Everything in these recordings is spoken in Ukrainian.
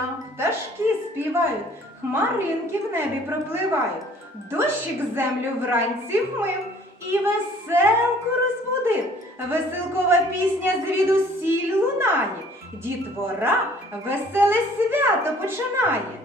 нам, пташки співають, хмаринки в небі пропливають, дощик землю вранці вмив і веселку розбудив. Веселкова пісня звідусіль лунає, дітвора веселе свято починає.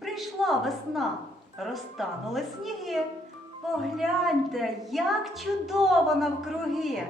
Прийшла весна, розтанули сніги. Погляньте, як чудово навкруги.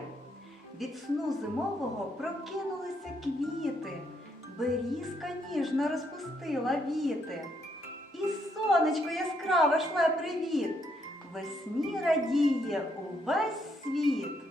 Від сну зимового прокинулися квіти, берізка ніжно розпустила віти. І сонечко яскраве шле привіт. К Весні радіє увесь світ.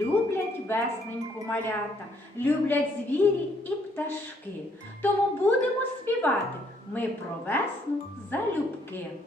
Люблять весненьку малята, люблять звірі і пташки. Тому будемо співати ми про весну залюбки.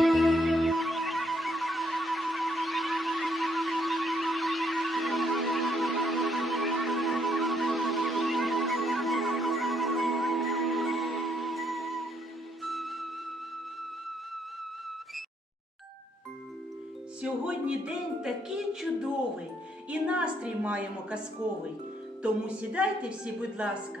Сідайте всі, будь ласка,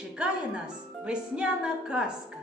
чекає нас весняна казка.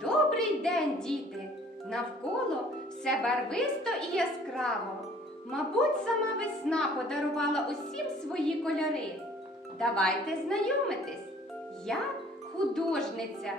Добрий день, діти! Навколо все барвисто і яскраво. Мабуть, сама весна подарувала усім свої кольори. Давайте знайомитись. Я художниця.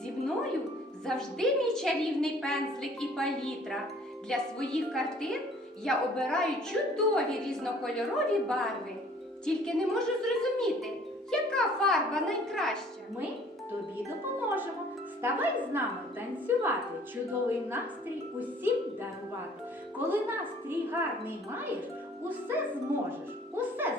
Зі мною завжди мій чарівний пензлик і палітра. Для своїх картин я обираю чудові різнокольорові барви. Тільки не можу зрозуміти, яка фарба найкраща. Ми тобі допоможемо. Ставай з нами танцювати, чудовий настрій усім дарувати. Коли настрій гарний маєш, усе зможеш, усе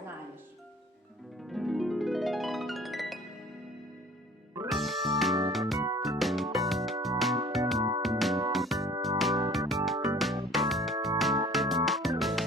знаєш.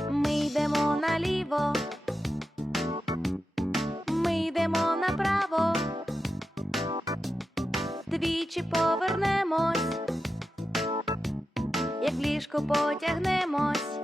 Ми йдемо наліво, двічі повернемось, як ліжко потягнемось,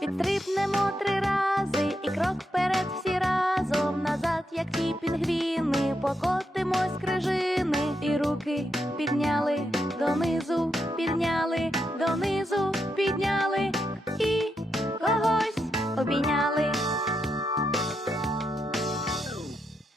підстрибнемо три рази і крок вперед всі разом. Назад, як ті пінгвіни, покотимось крижини, і руки підняли донизу, підняли донизу, підняли. І когось обійняли.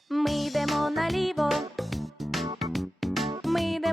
Ми йдемо наліво,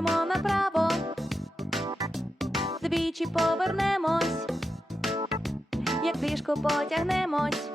ми йдемо направо, двічі повернемось, як ліжко потягнемось,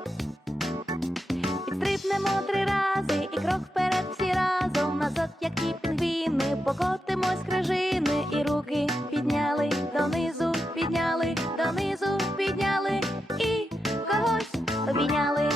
підстрибнемо три рази і крок вперед всі разом. Назад, як ті пінгвіни, покотимось крижини, і руки підняли донизу, підняли донизу, підняли. І когось обійняли.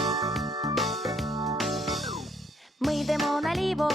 Ми йдемо наліво,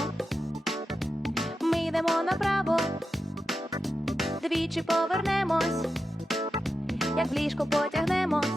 ми йдемо направо, двічі повернемось, як в ліжко потягнемось,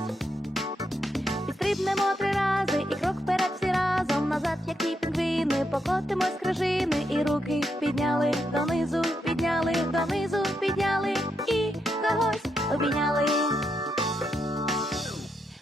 і стрибнемо три рази, і крок вперед всі разом. Назад, як ті пінгвіни, покотимось крижини, і руки підняли донизу, підняли донизу, підняли. І когось обійняли.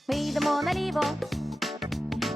Ми йдемо наліво,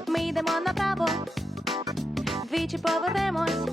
ми йдемо направо, двічі повернемось,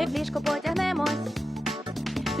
як в ліжко потягнемось.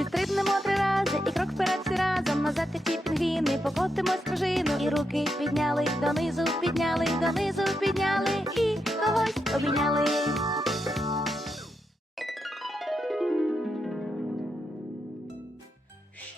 Підстрибнемо три рази і крок вперед всі разом назад ті пінгвіни, покотимось кружину і руки підняли донизу, підняли, донизу, підняли і когось обійняли.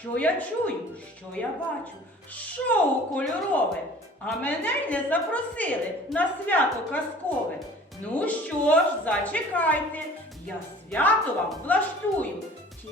Що я чую, що я бачу? Шоу кольорове. А мене й не запросили на свято казкове. Ну що ж, зачекайте, я свято вам влаштую,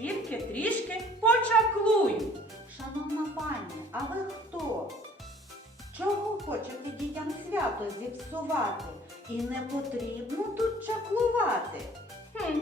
тільки трішки почаклую. Шановна пані, а ви хто? Чого хочете дітям свято зіпсувати? І не потрібно тут чаклувати. Хм,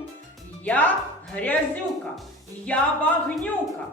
я грязюка, я багнюка.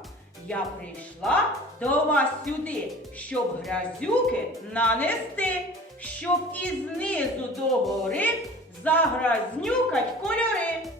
Я прийшла до вас сюди, щоб грязюки нанести, щоб і знизу до гори загразнюкать кольори.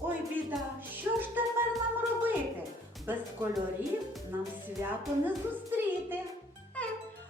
Ой, біда, що ж тепер нам робити? Без кольорів нам свято не зустріти.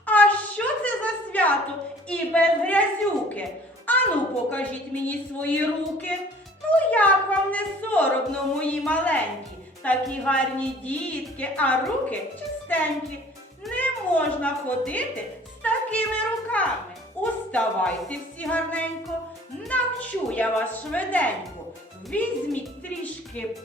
А що це за свято і без грязюки? Ану, покажіть мені свої руки. Ну як вам не соромно, мої маленькі, такі гарні дітки, а руки чистенькі. Не можна ходити з такими руками. Уставайте всі гарненько, навчу я вас швиденько. Візьміть трішки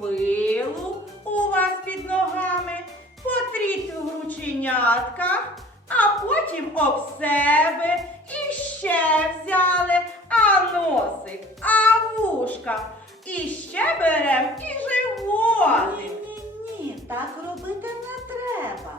пилу у вас під ногами, потріть у грученятках, а потім об себе і ще взяли, а носик, а вушка. І ще берем і животик. Ні-ні-ні, так робити не треба.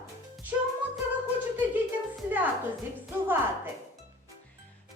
Чому це ви хочете дітям свято зіпсувати?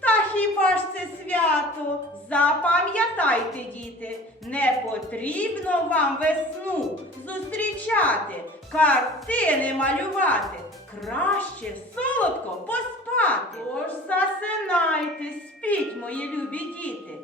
Та хіба ж це свято? Запам'ятайте, діти, не потрібно вам весну зустрічати, картини малювати. Краще солодко поспати. Тож засинайте, спіть, мої любі діти.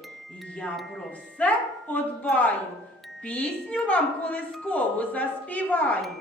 Я про все подбаю, пісню вам колискову заспіваю.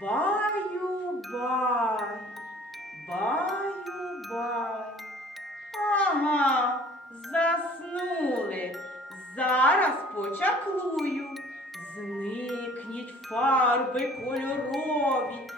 Баю, бай, баю, бай. Ага, заснули. Зараз почаклую. Зникніть фарби кольорові,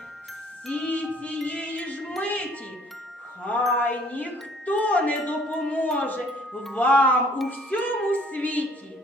всі цієї ж миті. Хай ніхто не допоможе вам у всьому світі.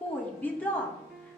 Ой, біда!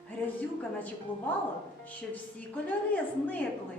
Грязюка начеплувала, що всі кольори зникли.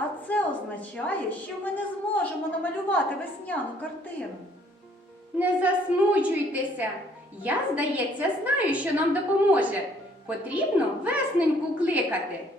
А це означає, що ми не зможемо намалювати весняну картину. Не засмучуйтеся. Я, здається, знаю, що нам допоможе. Потрібно весненьку кликати.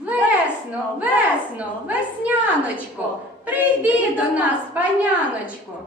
Весно, весно, весняночко, прийди до нас, паняночко.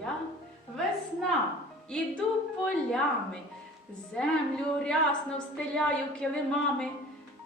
Я весна, іду полями, землю рясно встеляю килимами,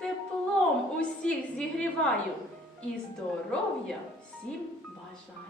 теплом усіх зігріваю і здоров'я всім бажаю.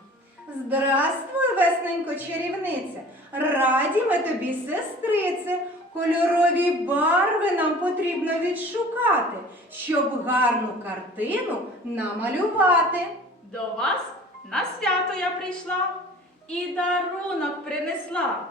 Здравствуй, весненько чарівниця! Раді ми тобі, сестрице! Кольорові барви нам потрібно відшукати, щоб гарну картину намалювати. До вас на свято я прийшла і дарунок принесла.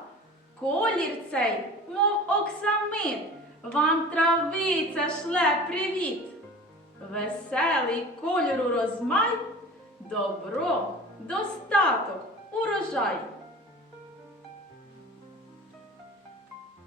Колір цей, мов оксамит, вам травиця шле привіт. Веселий кольору розмай, добро, достаток, урожай.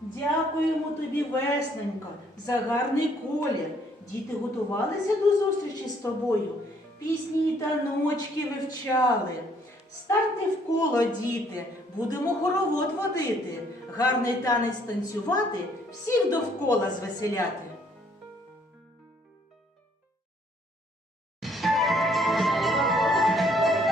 Дякуємо тобі, весненька, за гарний колір. Діти готувалися до зустрічі з тобою. Пісні й таночки вивчали. Станьте в коло, діти, будемо хоровод водити, гарний танець танцювати, всіх довкола звеселяти.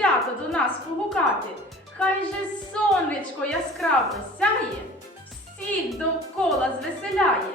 свято до нас погукати, хай же сонечко яскраво сяє, всіх довкола звеселяє.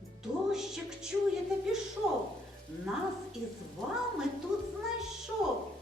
Дощик, чуєте, пішов, нас із вами тут знайшов.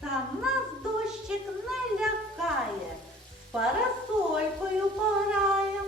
Та нас дощик не лякає, з парасолькою пограє.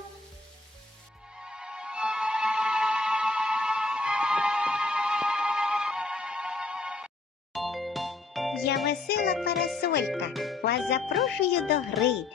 Я весела парасолька, вас запрошую до гри.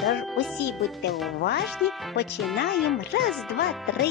Тож усі будьте уважні, починаємо раз, два, три.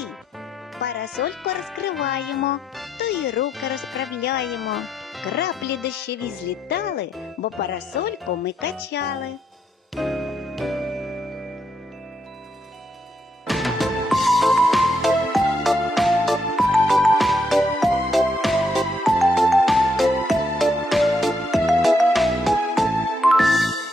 Парасольку розкриваємо, то і руки розправляємо. Краплі дощові злітали, бо парасольку ми качали.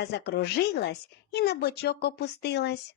Парасолька закружилась і на бочок опустилась.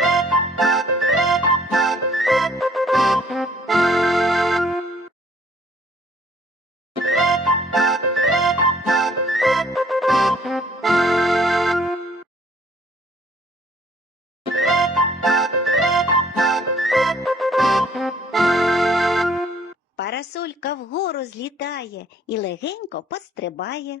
Парасолька вгору злітає і легенько пострибає.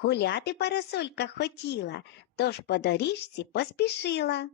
Гуляти парасолька хотіла, тож по доріжці поспішила.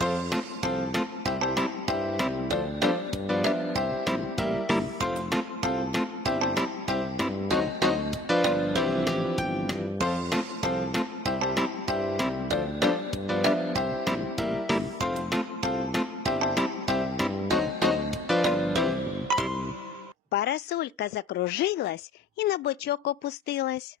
Парасолька закружилась і на бочок опустилась.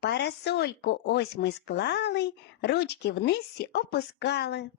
Парасольку ось ми склали, ручки вниз опускали.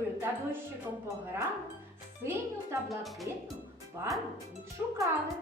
Парасолькою та дощиком пограли, синю та блакитну барву відшукали.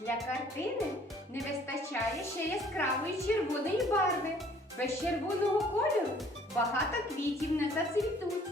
Для картини не вистачає ще яскравої червоної барви. Без червоного кольору багато квітів не зацвітуть.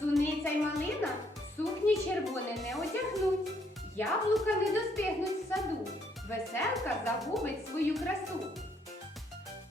Суниця й малина сукні червоне не одягнуть. Яблука не достигнуть в саду. Веселка загубить свою красу.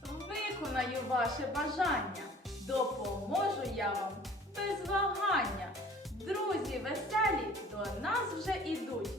Виконаю ваше бажання, допоможу я вам без вагання. Друзі веселі до нас вже ідуть.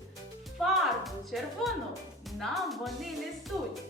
фарбу червону нам вони несуть.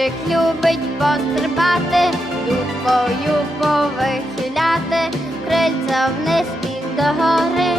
Петрик любить пострибати, дубкою повихиляти, крильця вниз і догори.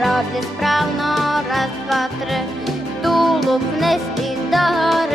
Робить справно раз, два, три, тулуб вниз і догори,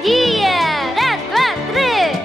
Радіє, раз, два, три.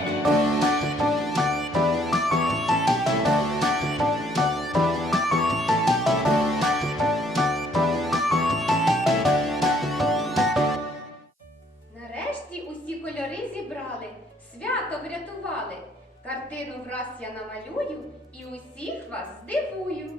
Нарешті усі кольори зібрали, свято врятували. Картину враз я намалюю і усіх вас здивую.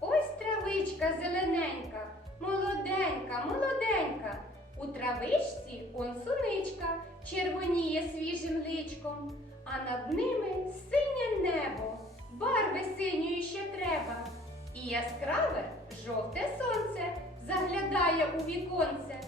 Ось травичка зелененька, молоденька, молоденька. У травичці он суничка червоніє свіжим личком, а над ними синє небо, барви синьої ще треба. І яскраве жовте сонце заглядає у віконце.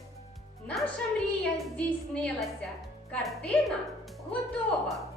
Наша мрія здійснилася, картина готова.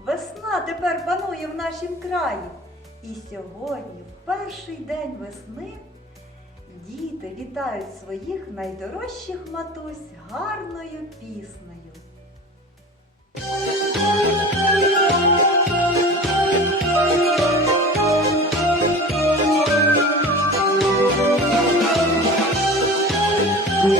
Весна тепер панує в нашім краї. І сьогодні, в перший день весни, діти вітають своїх найдорожчих матусь гарною піснею.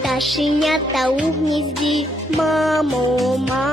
Пташенята у гнізді, мамо, мамо,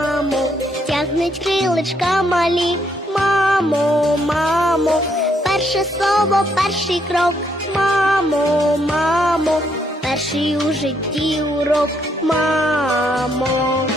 тягнуть крилечка малі, мамо, мамо, перше слово, перший крок, мамо, мамо, перший у житті урок, мамо.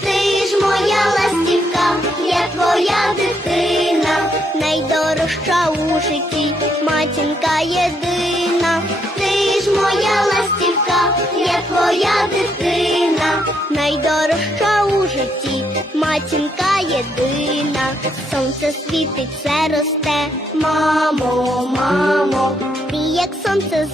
Ти ж моя ластівка, я твоя дитина, найдорожча у житті, матінка єдина. Ти ж моя ластівка, я твоя дитина, найдорожча у житті, матінка єдина. Сонце світить, все росте, мамо, мамо, ти як сонце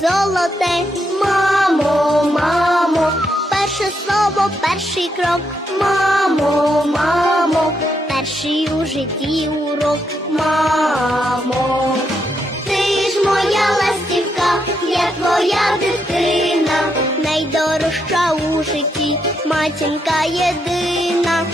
золоте, мамо, мамо, перше слово, перший крок, мамо, мамо, перший у житті урок, мамо. Ти ж моя ластівка, я твоя дитина, найдорожча у житті, матінка єдина.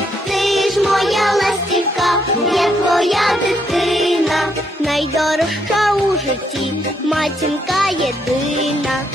Моя ластівка, я твоя дитина, найдорожча у житті, матінка єдина.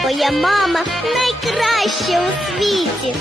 Твоя мама найкраща у світі.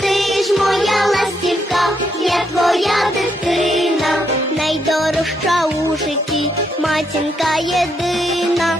Ти ж моя ластівка, я твоя дитина, найдорожча у житті, матінка єдина.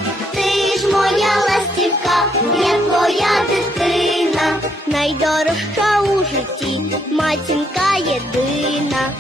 Ж моя ластівка, я твоя дитина, найдорожча у житті, матінка єдина.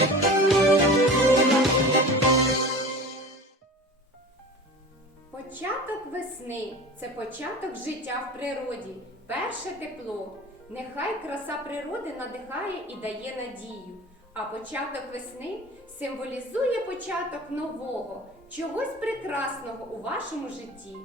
Початок весни це початок життя в природі, перше тепло. Нехай краса природи надихає і дає надію. А початок весни символізує початок нового, чогось прекрасного у вашому житті.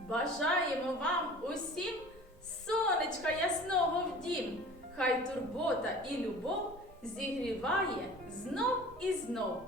Бажаємо вам усім сонечка ясного в дім. Хай турбота і любов зігріває знов і знов,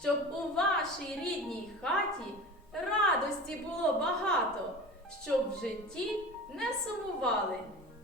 щоб у вашій рідній хаті радості було багато, щоб в житті не сумували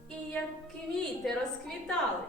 і як квіти розквітали.